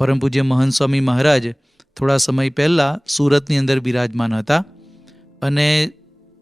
પરમ પૂજ્ય મહંત સ્વામી મહારાજ થોડા સમય પહેલાં સુરતની અંદર બિરાજમાન હતા અને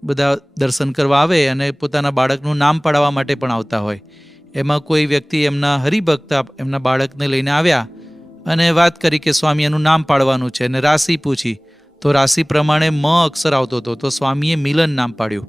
બધા દર્શન કરવા આવે અને પોતાના બાળકનું નામ પાડવા માટે પણ આવતા હોય. એમાં કોઈ વ્યક્તિ એમના હરિભક્ત એમના બાળકને લઈને આવ્યા અને વાત કરી કે સ્વામી એનું નામ પાડવાનું છે અને રાશિ પૂછી. તો રાશિ પ્રમાણે મ અક્ષર આવતો હતો, તો સ્વામીએ મિલન નામ પાડ્યું.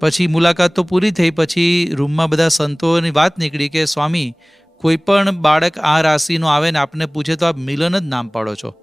પછી મુલાકાત તો પૂરી થઈ, પછી રૂમમાં બધા સંતોની વાત નીકળી કે સ્વામી કોઈ પણ બાળક આ રાશિનો આવે ને આપને પૂછે તો આપ મિલન જ નામ પાડો છો.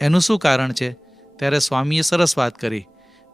એનું શું કારણ છે? ત્યારે સ્વામીએ સરસ વાત કરી.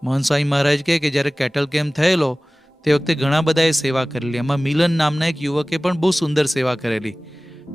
મોહન સ્વામી મહારાજ કહે કે જ્યારે કેટલ કેમ્પ થયેલો, તે વખતે ઘણા બધાએ સેવા કરેલી. એમાં મિલન નામના એક યુવકે પણ બહુ સુંદર સેવા કરેલી.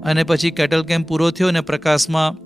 અને પછી કેટલ કેમ્પ પૂરો થયો ને પ્રકાશમાં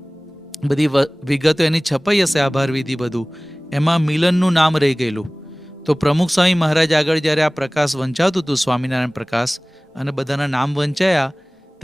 બધી વિગતો એની છપાઈ હશે, આભાર, વિધિ બધું. એમાં મિલનનું નામ રહી ગયેલું. તો પ્રમુખ સ્વામી મહારાજ આગળ જ્યારે આ પ્રકાશ વંચાતું હતું, સ્વામિનારાયણ પ્રકાશ, અને બધાના નામ વંચાયા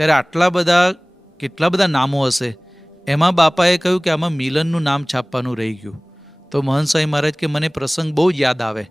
ત્યારે આટલા બધા, કેટલા બધા નામો હશે? એમાં બાપાએ કહ્યું કે આમાં મિલનનું નામ છાપવાનું રહી ગયું. તો મહંત સ્વામી મહારાજ કે મને પ્રસંગ બહુ યાદ આવે.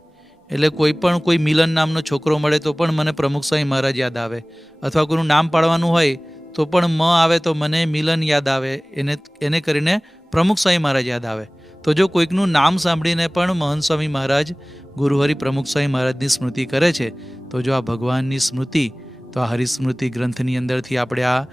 એટલે કોઈ પણ કોઈ મિલન નામનો છોકરો મળે તો પણ મને પ્રમુખ સ્વામી મહારાજ યાદ આવે. અથવા કોઈનું નામ પાડવાનું હોય તો પણ મ આવે તો મને મિલન યાદ આવે. એને એને કરીને પ્રમુખ સ્વામી મહારાજ યાદ આવે. તો જો કોઈકનું નામ સાંભળીને પણ મહંત સ્વામી મહારાજ ગુરુહરિ પ્રમુખ સ્વામી મહારાજની સ્મૃતિ કરે છે, તો જો આ ભગવાનની સ્મૃતિ તો આ હરિસ્મૃતિ ગ્રંથની અંદરથી આપણે આ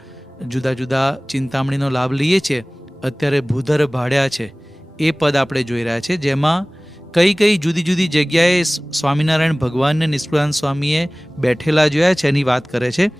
જુદા જુદા ચિંતામણીનો લાભ લઈએ છીએ. અત્યારે ભૂધર ભાડ્યા છે. એ પદ આપણે જોઈ રહ્યા છે, જેમાં કઈ કઈ જુદી જુદી જગ્યાએ સ્વામિનારાયણ ભગવાનને નિષ્ફળાન સ્વામીએ બેઠેલા જોયા છે, એની વાત કરે છે.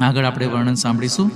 આગળ આપણે વર્ણન સાંભળીશું.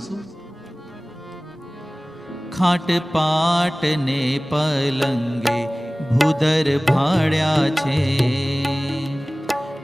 ખાટ પાટ ને પલંગે ભૂધર ભાડ્યા છે.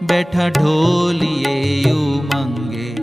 બેઠા ઢોલીએ ઉમંગે,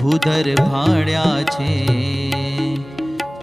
ભૂધર ભાડ્યા છે.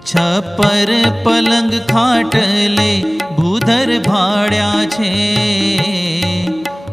છપર પલંગ ખાટલે ભૂધર ભાડ્યા છે.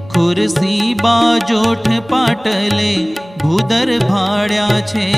ખુરશી બાજોઠ પાટલે ભૂધર ભાડ્યા છે.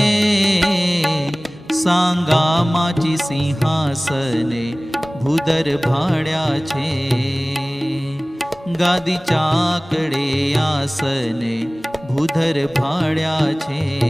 સાંગા માચી સિંહાસને ભૂધર ભાડ્યા છે. ગાદી ચાકડે આસને ભૂધર ભાડ્યા છે.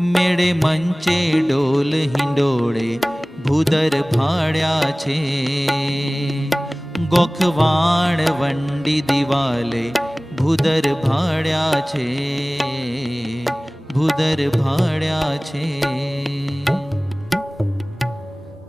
મેળે મંચે ડોલ હિંડોળે ભૂધર ભાડ્યા છે. ગોખવાણ વંડી દિવાલે ભૂધર ભાડ્યા છે. ભૂધર ભાડ્યા છે.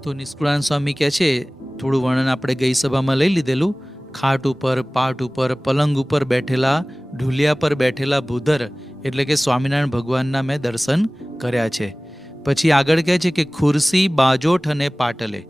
તો નિષ્કુળાન સ્વામી કહે છે, થોડું વર્ણન આપણે ગઈ સભામાં લઈ લીધેલું. ખાટ ઉપર, પાટ ઉપર, પલંગ ઉપર બેઠેલા, ઢુલિયા પર બેઠેલા ભૂધર એટલે કે સ્વામિનારાયણ ભગવાનના મેં દર્શન કર્યા છે. પછી આગળ કહે છે કે ખુરશી, બાજોઠ અને પાટલે.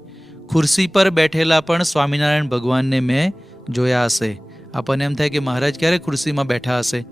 ખુરશી પર બેઠેલા પણ સ્વામિનારાયણ ભગવાનને મેં જોયા હશે. આપણને એમ થાય કે મહારાજ ક્યારે ખુરશીમાં બેઠા હશે?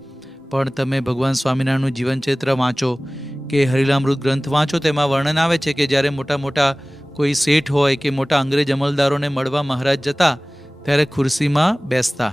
પણ તમે ભગવાન સ્વામિનારાયણનું જીવનચરિત્ર વાંચો કે હરિલામૃત ગ્રંથ વાંચો તેમાં વર્ણન આવે છે કે જ્યારે મોટા મોટા કોઈ શેઠ હોય કે મોટા અંગ્રેજ અમલદારોને મળવા મહારાજ જતા ત્યારે ખુરશીમાં બેસતા.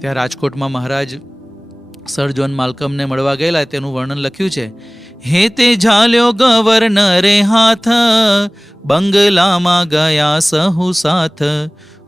ત્યાં રાજકોટમાં મહારાજ સર જોન માલકમને મળવા ગયેલા, તેનું વર્ણન લખ્યું છે, હે તે ઝાલ્યો ગવર્નરે હાથ, બંગલામાં ગયા સહુ સાથ.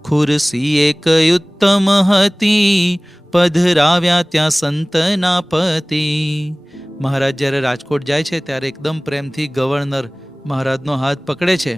ખુરશી એક ઉત્તમ હતી, પધરાવ્યા ત્યાં સંતના પતિ મહારાજ જ્યારે રાજકોટ જાય છે, ત્યારે એકદમ પ્રેમથી ગવર્નર મહારાજનો હાથ પકડે છે,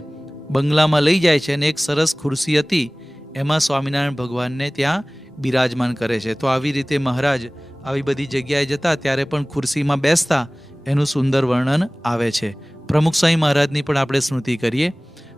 બંગલામાં લઈ જાય છે અને એક સરસ ખુરશી હતી. એમાં સ્વામિનારાયણ ભગવાનને ત્યાં બિરાજમાન કરે છે. તો આવી રીતે મહારાજ આવી બધી જગ્યાએ જતા ત્યારે પણ ખુરશીમાં બેસતા એનું સુંદર વર્ણન આવે છે. પ્રમુખ સ્વામી મહારાજની પણ આપણે સ્મૃતિ કરીએ.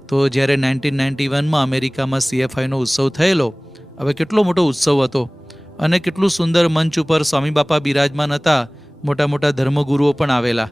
તો જ્યારે નાઇન્ટીન નાઇન્ટી વનમાં અમેરિકામાં સીએફઆઈનો ઉત્સવ થયેલો, હવે કેટલો મોટો ઉત્સવ હતો અને કેટલું સુંદર મંચ ઉપર સ્વામી બાપા બિરાજમાન હતા, મોટા મોટા ધર્મગુરુઓ પણ આવેલા.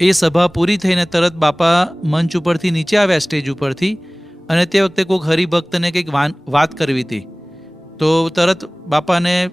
એ સભા પૂરી થઈને તરત બાપા મંચ ઉપરથી નીચે આવ્યા, સ્ટેજ ઉપરથી. અને તે વખતે કોઈક હરિભક્તને કંઈક વાત કરવી હતી. તો તરત બાપાને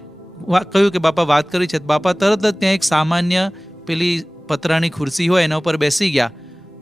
કહ્યું કે બાપા વાત કરી છે. બાપા તરત જ ત્યાં એક સામાન્ય પેલી પતરાની ખુરશી હોય એના ઉપર બેસી ગયા.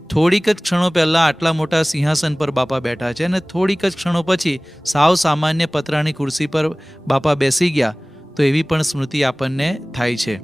થોડીક જ ક્ષણો પહેલાં આટલા મોટા સિંહાસન પર બાપા બેઠા છે અને થોડીક જ ક્ષણો પછી સાવ સામાન્ય પતરાની ખુરશી પર બાપા બેસી ગયા. તો એવી પણ સ્મૃતિ આપણને થાય છે.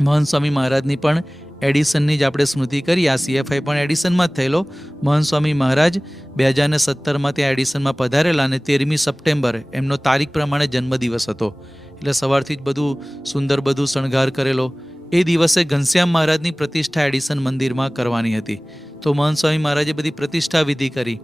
મહંત સ્વામી મહારાજની પણ એડિસનની જ આપણે સ્મૃતિ કરી. આ સીએફઆઈ પણ એડિસનમાં જ થયેલો. મહંત સ્વામી મહારાજ બે હજાર ને સત્તરમાં ત્યાં એડિસનમાં પધારેલા અને તેરમી સપ્ટેમ્બર એમનો તારીખ પ્રમાણે જન્મદિવસ હતો. એટલે સવારથી જ બધું સુંદર બધું શણગાર કરેલો. એ દિવસે ઘનશ્યામ મહારાજની પ્રતિષ્ઠા એડિસન મંદિરમાં કરવાની હતી. તો મહંત સ્વામી મહારાજે બધી પ્રતિષ્ઠા વિધિ કરી.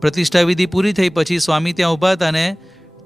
પ્રતિષ્ઠા વિધિ પૂરી થઈ પછી સ્વામી ત્યાં ઊભા હતા અને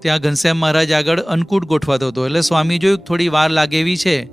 ત્યાં ઘનશ્યામ મહારાજ આગળ અન્નકૂટ ગોઠવાતો હતો. એટલે સ્વામી જોયું થોડી વાર લાગે એવી છે.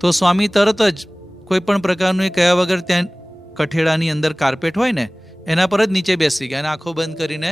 તો સ્વામી તરત જ કોઈ પણ પ્રકારનું એ કયા વગર ત્યાં કઠેડાની અંદર કાર્પેટ હોય ને, એના પર જ નીચે બેસી ગયા અને આંખો બંધ કરીને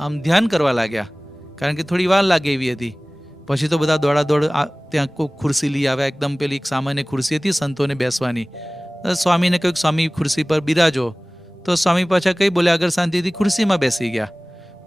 આમ ધ્યાન કરવા લાગ્યા. કારણ કે થોડી વાર લાગે એવી હતી. પછી તો બધા દોડાદોડ આ ત્યાં કોઈ ખુરશી લઈ આવ્યા, એકદમ પેલી એક સામાન્ય ખુરશી હતી સંતોને બેસવાની. સ્વામીને કહ્યું, સ્વામી, ખુરશી પર બિરાજો. તો સ્વામી પાછા કંઈ બોલે આગળ શાંતિથી ખુરશીમાં બેસી ગયા.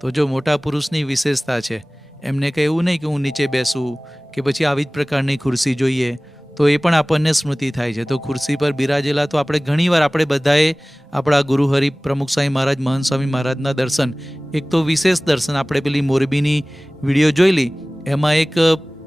તો જો મોટા પુરુષની વિશેષતા છે, એમને કંઈ એવું નહીં કે હું નીચે બેસું, કે પછી આવી જ પ્રકારની ખુરશી જોઈએ. તો એ પણ આપણને સ્મૃતિ થાય છે. તો ખુરશી પર બિરાજેલા તો આપણે ઘણીવાર આપણે બધાએ આપણા ગુરુહરિ પ્રમુખ સ્વામી મહારાજ મહંત સ્વામી મહારાજના દર્શન, એક તો વિશેષ દર્શન આપણે પેલી મોરબીની વીડિયો જોઈ લી એમાં એક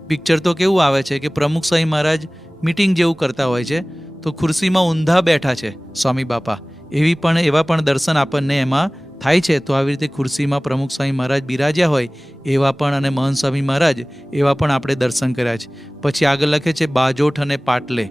પિક્ચર તો કેવું આવે છે કે પ્રમુખ સ્વામી મહારાજ મિટિંગ જેવું કરતા હોય છે, તો ખુરશીમાં ઊંધા બેઠા છે સ્વામી બાપા. એવી પણ, એવા પણ દર્શન આપણને એમાં થાય છે, તો આવી રીતે ખુરશીમાં પ્રમુખ સ્વામી મહારાજ બિરાજ્યા હોય, એવા પણ અને મહંત સ્વામી મહારાજ, એવા પણ આપણે દર્શન કર્યા છે. પછી આગળ લખે છે, બાજોઠ અને પાટલે.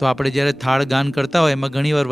તો આપણે જ્યારે થાળ ગાન કરતા હોય, એમાં ઘણીવાર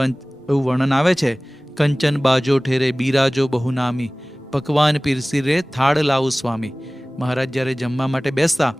એવું વર્ણન આવે છે, કંચન બાજો ઠેરે બિરાજો બહુનામી, પકવાન પીરસી રે થાળ લાવું સ્વામી. મહારાજ જ્યારે જમવા માટે બેસતા,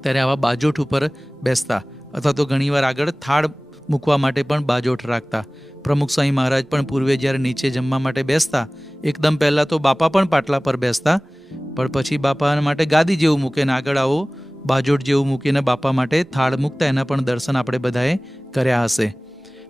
ત્યારે આવા બાજોઠ ઉપર બેસતા. અથવા તો ઘણીવાર આગળ થાળ મૂકવા માટે પણ બાજોઠ રાખતા. પ્રમુખ સ્વામી મહારાજ પણ પૂર્વે જ્યારે નીચે જમવા માટે બેસતા, એકદમ પહેલાં તો બાપા પણ પાટલા પર બેસતા. પણ પછી બાપા માટે ગાદી જેવું મૂકીને આગળ આવો, બાજોઠ જેવું મૂકીને બાપા માટે થાળ મૂકતા, એના પણ દર્શન આપણે બધાએ કર્યા હશે.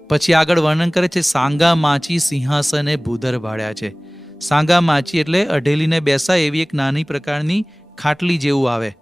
પછી આગળ વર્ણન કરે છે, સાંગા માચી સિંહાસને ભૂધર ભાડ્યા છે. સાંગા માચી એટલે અઢેલીને બેસા એવી એક નાની પ્રકારની ખાટલી જેવું આવે.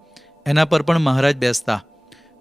એના પર પણ મહારાજ બેસતા.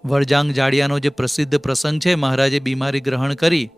વરજાંગ જાડિયાનો જે પ્રસિદ્ધ પ્રસંગ છે, મહારાજે બીમારી ગ્રહણ કરી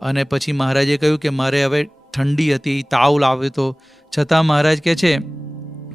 અને પછી મહારાજે કહ્યું કે મારે હવે ઠંડી હતી, તાવ લાવ્યો તો. છતાં મહારાજ કહે છે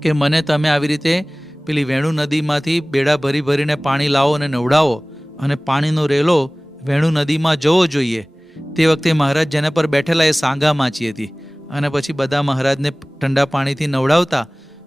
કે મને તમે આવી રીતે પેલી વેણુ નદીમાંથી બેડા ભરી ભરીને પાણી લાવો અને નવડાવો અને પાણીનો રેલો વેણુ નદીમાં જવો જોઈએ. તે વખતે મહારાજ જેના પર બેઠેલા એ સાંગા માચી હતી અને પછી બધા મહારાજને ઠંડા પાણીથી નવડાવતા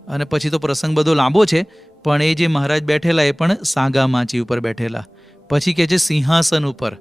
અને પછી તો પ્રસંગ બધો લાંબો છે પણ એ જે મહારાજ બેઠેલા એ પણ સાંગા માચી ઉપર બેઠેલા. પછી કે છે સિંહાસન ઉપર.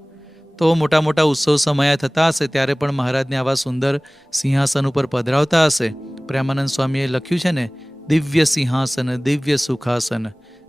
તો મોટા મોટા ઉત્સવ સમયા થતા હશે ત્યારે પણ મહારાજને આવા સુંદર સિંહાસન ઉપર પધરાવતા હશે. પ્રેમાનંદ સ્વામીએ લખ્યું છે ને, દિવ્ય સિંહાસન, દિવ્ય સુખાસન,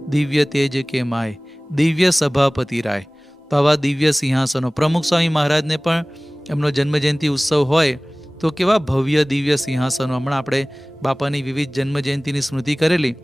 દિવ્ય તેજ કે માય, દિવ્ય સભાપતિ રાય. તો આવા દિવ્ય સિંહાસનો પ્રમુખ સ્વામી મહારાજને પણ એમનો જન્મજયંતિ ઉત્સવ હોય, તો કેવા ભવ્ય દિવ્ય સિંહાસનો હમણાં આપણે બાપાની વિવિધ જન્મજયંતિની સ્મૃતિ કરેલી.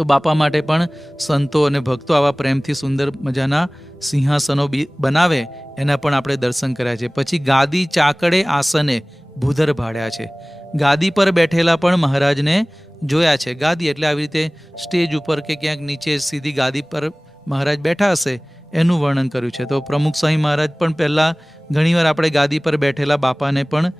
તો બાપા માટે પણ સંતો અને ભક્તો આવા પ્રેમથી સુંદર મજાના સિંહાસનો બનાવે, એના પણ આપણે દર્શન કર્યા છે. પછી ગાદી ચાકડે આસને ભૂધર ભાડ્યા છે. ગાદી પર બેઠેલા પણ મહારાજને જોયા છે. ગાદી એટલે આવી રીતે સ્ટેજ ઉપર કે ક્યાંક નીચે સીધી ગાદી પર મહારાજ બેઠા હશે, એનું વર્ણન કર્યું છે. તો પ્રમુખ સ્વામી મહારાજ પણ પહેલાં ઘણીવાર આપણે ગાદી પર બેઠેલા બાપાને પણ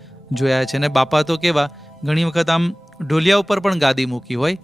જોયા છે. અને બાપા તો કેવા, ઘણી વખત આમ ઢોલિયા ઉપર પણ ગાદી મૂકી હોય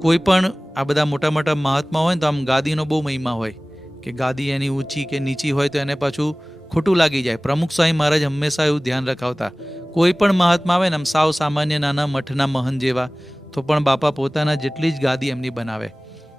કોઈ પણ આ બધા મોટા મોટા મહાત્મા હોય ને તો આમ ગાદીનો બહુ મહિમા હોય કે ગાદી એની ઊંચી કે નીચી હોય તો એને પાછું ખોટું લાગી જાય. પ્રમુખ સ્વામી મહારાજ હંમેશા એવું ધ્યાન રખાવતા. કોઈ પણ મહાત્મા આવે ને આમ સાવ સામાન્ય નાના મઠના મહંત જેવા, તો પણ બાપા પોતાના જેટલી જ ગાદી એમની બનાવે.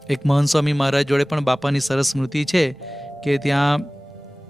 એક મહંત સ્વામી મહારાજ જોડે પણ બાપાની સરસ સ્મૃતિ છે કે ત્યાં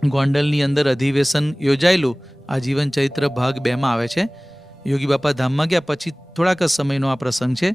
ગોંડલની અંદર અધિવેશન યોજાયેલું. આ જીવન ચરિત્ર ભાગ બેમાં આવે છે. યોગી બાપા ધામમાં ગયા, પછી થોડાક જ સમયનો આ પ્રસંગ છે.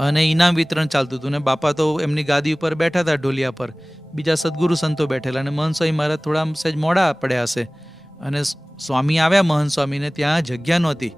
અને ઇનામ વિતરણ ચાલતું હતું ને બાપા તો એમની ગાદી ઉપર બેઠા હતા ઢોલિયા પર. બીજા સદગુરુ સંતો બેઠેલા અને મહંત સ્વામી મહારાજ થોડા સહેજ મોડા પડ્યા હશે. અને સ્વામી આવ્યા મહંત સ્વામીને ત્યાં જગ્યા નહોતી.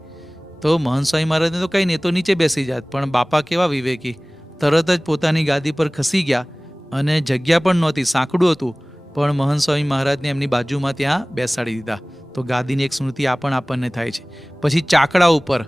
તો મહંત સ્વામી મહારાજને તો કંઈ નહીં, તો નીચે બેસી જાત. પણ બાપા કેવા વિવેકી? તરત જ પોતાની ગાદી પર ખસી ગયા અને જગ્યા પણ નહોતી, સાંકડું હતું. પણ મહંત સ્વામી મહારાજને એમની બાજુમાં ત્યાં બેસાડી દીધા. તો ગાદીની એક સ્મૃતિ આ પણ આપણને થાય છે. પછી ચાકડા ઉપર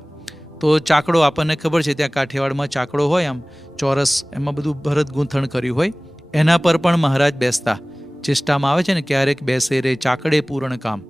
તો ચાકડો આપણને ખબર છે ત્યાં કાઠિયાવાડમાં ચાકડો હોય આમ, ચોરસ, એમાં બધું ભરત ગૂંથણ કર્યું હોય. એના પર પણ મહારાજ બેસતા. ચેષ્ટામાં આવે છે ને, ક્યારેક બેસે રે ચાકડે પૂરણ કામ.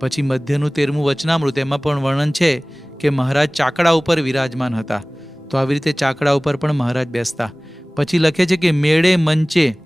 પછી મધ્યનું તેરમું વચનામૃત, એમાં પણ વર્ણન છે કે મહારાજ ચાકડા ઉપર વિરાજમાન હતા. તો આવી રીતે ચાકડા ઉપર પણ મહારાજ બેસતા. પછી લખે છે કે, મેળે મંચે.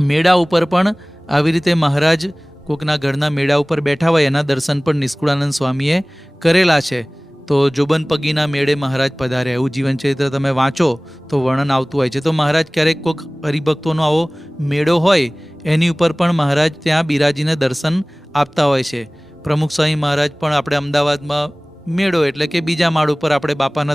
મેળા ઉપર પણ આવી રીતે મહારાજ કોકના ઘરના મેળા ઉપર બેઠા હોય, એના દર્શન પણ નિષ્કુળાનંદ સ્વામીએ કરેલા છે. તો જોબન પગીના મેળે મહારાજ પધાર્યા. એવું જીવન ચરિત્ર તમે વાંચો તો વર્ણન આવતું હોય છે. તો મહારાજ ક્યારેક કોઈક હરિભક્તોનો આવો મેળો હોય, એની ઉપર પણ મહારાજ ત્યાં બિરાજીને દર્શન આપતા હોય છે. પ્રમુખ સ્વામી મહારાજ પણ આપણે અમદાવાદમાં મેળો એટલે કે બીજા માળ ઉપર આપણે બાપાના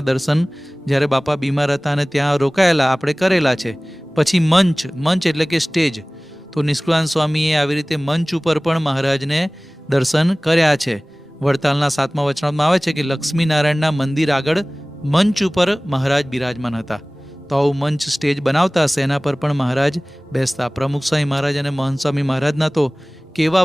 દર્શન, જ્યારે બાપા બીમાર હતા અને ત્યાં રોકાયેલા, આપણે કરેલા છે. પછી મંચ મંચ એટલે કે સ્ટેજ. તો નિષ્કુળાન સ્વામીએ આવી રીતે મંચ ઉપર પણ મહારાજને દર્શન કર્યા છે. વડતાલના સાતમા વચનામાં આવે છે કે લક્ષ્મીનારાયણના મંદિર આગળ મંચ ઉપર મહારાજ બિરાજમાન હતા. તો આવું મંચ સ્ટેજ બનાવતા હશે એના પર પણ મહારાજ બેસતા. પ્રમુખ સ્વામી મહારાજ અને મહંત સ્વામી મહારાજના તો કેવા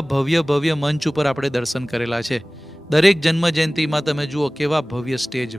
ભવ્ય ભવ્ય મંચ ઉપર આપણે દર્શન કરેલા છે. દરેક જન્મ જયંતિમાં તમે જુઓ કેવા ભવ્ય સ્ટેજ.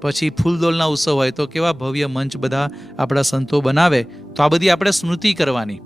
પછી ફૂલદોલના ઉત્સવ હોય તો કેવા ભવ્ય મંચ બધા આપણા સંતો બનાવે. તો આ બધી આપણે સ્મૃતિ કરવાની.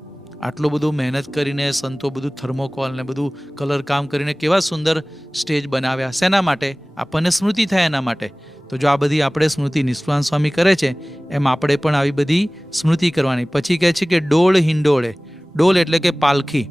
આટલું બધું મહેનત કરીને, સંતો બધું થર્મોકોલ ને બધું કલર કામ કરીને કેવા સુંદર સ્ટેજ બનાવ્યા. શેના માટે? આપણને સ્મૃતિ થાય એના માટે. તો જો આ બધી આપણે સ્મૃતિ નિષ્ણાન સ્વામી કરે છે, એમ આપણે પણ આવી બધી સ્મૃતિ કરવાની. પછી કહે છે કે ડોળ હિંડોળે. ડોલ એટલે કે પાલખી.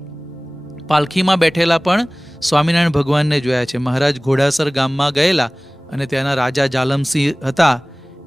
પાલખીમાં બેઠેલા પણ સ્વામિનારાયણ ભગવાનને જોયા છે. મહારાજ ઘોડાસર ગામમાં ગયેલા અને ત્યાંના રાજા જાલમસિંહ હતા.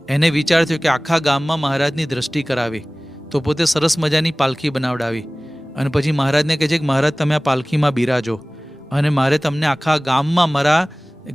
એને વિચાર થયો કે આખા ગામમાં મહારાજની દ્રષ્ટિ કરાવી. તો પોતે સરસ મજાની પાલખી બનાવડાવી. અને પછી મહારાજને કહે છે કે મહારાજ, તમે આ પાલખીમાં બિરાજો. અને મારે તમને આખા ગામમાં મારા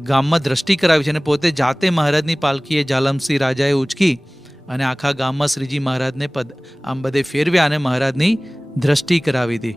ગામમાં દ્રષ્ટિ કરાવી છે અને પોતે જાતે મહારાજની પાલખીએ જાલમસિંહ રાજાએ ઉચકી અને આખા ગામમાં શ્રીજી મહારાજને પદ આમ બધે ફેરવ્યા અને મહારાજની દ્રષ્ટિ કરાવી હતી